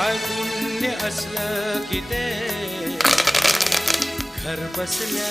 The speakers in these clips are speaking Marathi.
काय पुण्य असलं की ते घर बसल्या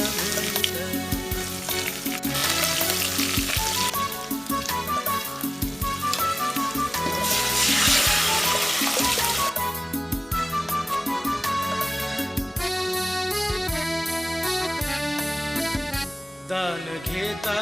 दान घेता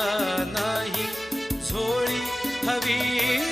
नाही झोळी हवी